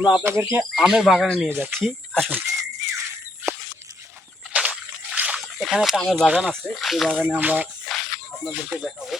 আমরা আপনাদেরকে আমের বাগানে নিয়ে যাচ্ছি। আসুন। এখানে একটা আমের বাগান আছে। এই বাগানে আমরা আপনাদেরকে দেখাবো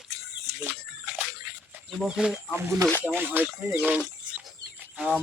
এবছরের আমগুলো কেমন হয়েছে এবং, আম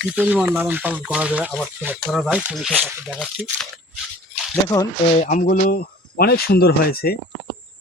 কী পরিমাণ লালন পালন করা যায়, আবার করা যায়, সেই কাছে দেখাচ্ছি। দেখুন এই আমগুলো অনেক সুন্দর হয়েছে।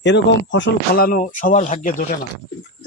এরকম ফসল ফলানো সবার ভাগ্যে জোটে না।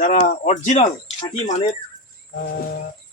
যারা অরিজিনাল খাঁটি মানের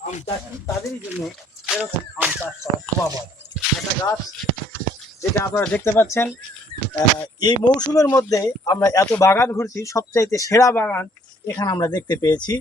আম চাষি তাদেরই জন্য এরকম আম চাষ করা সম্ভব হয়। একটা গাছ যেটা আপনারা দেখতে পাচ্ছেন এই মৌসুমের মধ্যে আমরা এত বাগান ঘুরছি, সবচাইতে সেরা বাগান এখানে আমরা দেখতে পেয়েছি।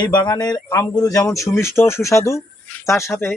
এই বাগানের আমগুলো যেমন সুমিষ্ট, সুস্বাদু, তার সাথে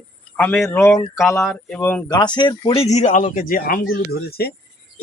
আমের রং, কালার এবং গাছের পরিধির আলোকে যে আমগুলো ধরেছে,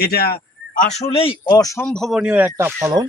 এটা আসলেই অসম্ভবনীয় একটা ফলন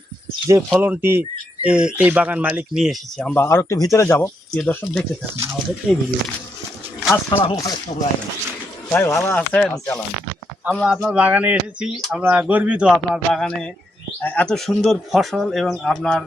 যে ফলনটি এই বাগান মালিক নিয়ে এসেছে। আমরা আরও একটু ভিতরে যাব। প্রিয় দর্শক দেখতে থাকুন আমাদের এই ভিডিও আসসালামু আলাইকুম ভাই। ভালো আছেন? আমরা আপনার বাগানে এসেছি। আমরা গর্বিত আপনার বাগানে এত সুন্দর ফসল এবং আপনার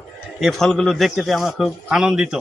এই ফলগুলো দেখতে পেয়ে আমরা খুব আনন্দিত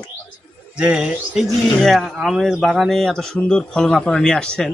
যে এই যে আমের বাগানে এত সুন্দর ফলন আপনারা নিয়ে আসছেন।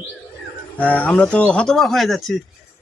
আমরা তো হতবাক হয়ে যাচ্ছি।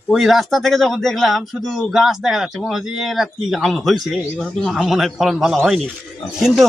ওই রাস্তা থেকে যখন দেখলাম শুধু গাছ দেখা যাচ্ছে মনে হচ্ছে এরা কি আম হয়েছে এবার তো আম মনে হয় ফলন ভালো হয়নি। কিন্তু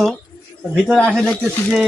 ভিতরে আসে দেখতেছি যে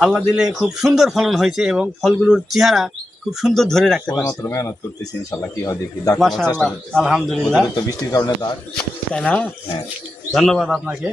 আল্লাহ দিলে খুব সুন্দর ফলন হয়েছে এবং ফলগুলোর চেহারা খুব সুন্দর ধরে রাখতে পারছে। মাত্র মেহনত করতেছি ইনশাল্লাহ কি হয় দেখি। দাগ আলহামদুলিল্লাহ। অতিরিক্ত বৃষ্টির কারণে দাগ। তাই না? হ্যাঁ। ধন্যবাদ আপনাকে।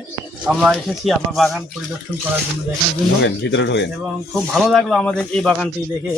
আমরা এসেছি আপনার বাগান পরিদর্শন করার জন্য দেখার জন্য। ভিতরে ঢুকেন। এবং খুব ভালো লাগল আমাদের এই বাগানটি দেখে।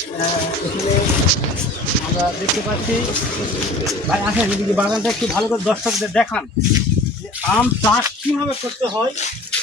এখানে আমরা দেখতে পাচ্ছি ভাই আসেন এদিকে বাগানটা একটু ভালো করে দর্শকদের দেখান যে আম চাষ কীভাবে করতে হয়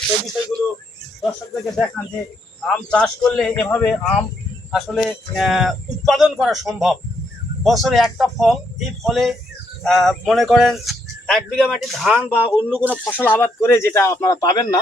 সেই বিষয়গুলো দর্শকদেরকে দেখান যে আম চাষ করলে এভাবে আম আসলে উৎপাদন করা সম্ভব। বছরে একটা ফল, এই ফলে মনে করেন এক বিঘা মাটি ধান বা অন্য কোনো ফসল আবাদ করে যেটা আপনারা পাবেন না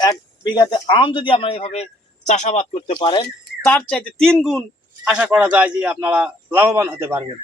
এক বিঘাতে আম যদি আপনারা এভাবে চাষাবাদ করতে পারেন তার চাইতে তিন গুণ আশা করা যায় যে আপনারা লাভবান হতে পারবেন।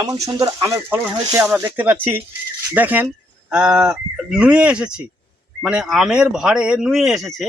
এমন সুন্দর আমের ফলন হয়েছে, আমরা দেখতে পাচ্ছি। দেখেন নুয়ে এসেছি। মানে আমের ভারে নুয়ে এসেছে।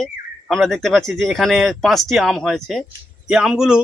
আমরা দেখতে পাচ্ছি যে এখানে পাঁচটি আম হয়েছে। এই আমগুলো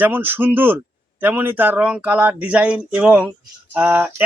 যেমন সুন্দর, তেমনি তার রং, কালার, ডিজাইন এবং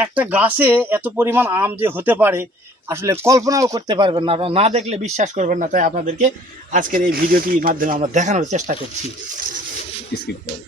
একটা গাছে এত পরিমাণ আম যে হতে পারে, আসলে কল্পনাও করতে পারবেন না আপনারা না দেখলে বিশ্বাস করবেন না। তাই আপনাদেরকে আজকের এই ভিডিওটির মাধ্যমে আমরা দেখানোর চেষ্টা করছি। escritório